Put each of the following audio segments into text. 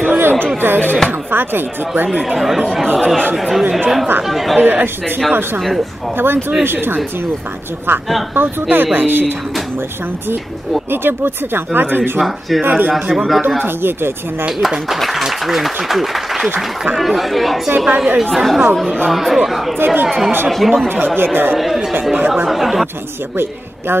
租赁住宅市场发展以及管理条例，也就是租赁专法，六月二十七号上路，台湾租赁市场进入法制化，包租代管市场。成为商机。内政部次长花敬群带领台湾不动产业者前来日本考察租赁制度、市场法律，在八月二十三号与银座在地从事不动产业的日本台湾不动产协会。邀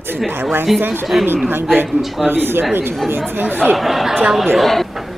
请台湾三十二名团员与协会成员参叙交流。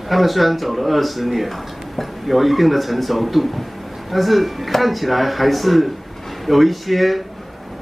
他们虽然走了二十年，有一定的成熟度，但是看起来还是有一些，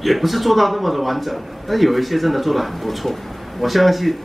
也不是做到那么的完整。但有一些真的做得很不错。我相信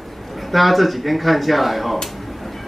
大家这几天看下来哈，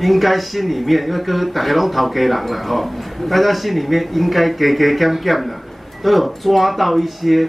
应该心里面，因为哥大家拢讨给狼了哈，大家心里面应该给给减减了，都有抓到一些。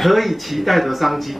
可以期待的商机。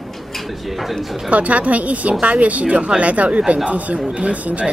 考察团一行八月十九号来到日本进行五天行程，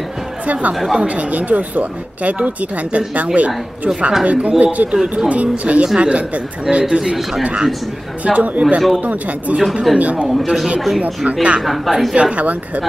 参访不动产研究所、宅都集团等单位，就法规、工会制度、租金、产业发展等层面进行考察。其中，日本不动产资讯透明，产业规模庞大，非台湾可比。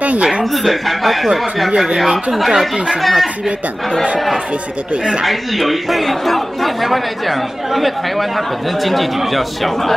但也因此，包括从业人员证照、定型化契约等，都是可学习的对象。对台湾来讲，因为台湾它本身经济体比较小嘛，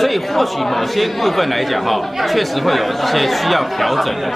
所以或许某些部分来讲。哈，确实会有一些需要调整的。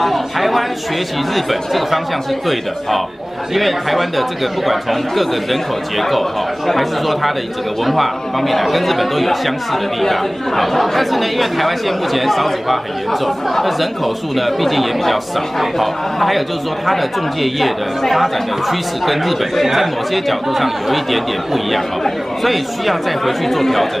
台湾学习日本这个方向是对的，哈，因为台湾的这个不管从各个人口结构，哈，还是说它的整个文化方面来，跟日本都有相似的地方，好。但是呢，因为台湾现在目前少子化很严重，那人口数呢，毕竟也比较少，好。那还有就是说，它的中介业的发展的趋势跟日本在某些角度上有一点点不一样，哈，所以需要再回去做调整。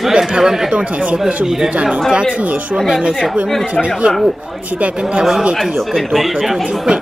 日本台湾不动产协会事务局长林嘉庆也说明了协会目前的业务，期待跟台湾业界有更多合作机会。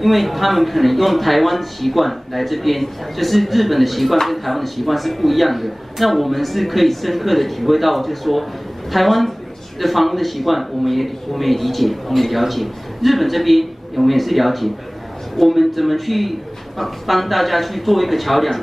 因为他们可能用台湾习惯来这边，就是日本的习惯跟台湾的习惯是不一样的。那我们是可以深刻的体会到，就是说台湾的房屋的习惯，我们也我们也理解，我们也了解。日本这边我们也是了解，我们怎么去帮帮大家去做一个桥梁？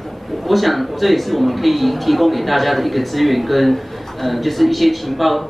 我想这也是我们可以提供给大家的一个资源跟，呃，就是一些情报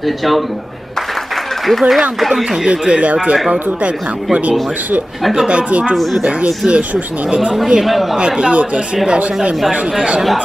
的交流。如何让不动产业界了解包租贷款获利模式？也待借助日本业界数十年的经验，带给业者新的商业模式与商机，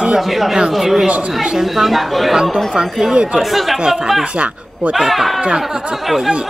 让租赁市场三方、房东、房客业者在法律下获得保障以及获益。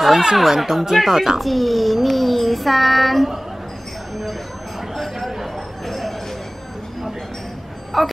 台湾新闻东京报道。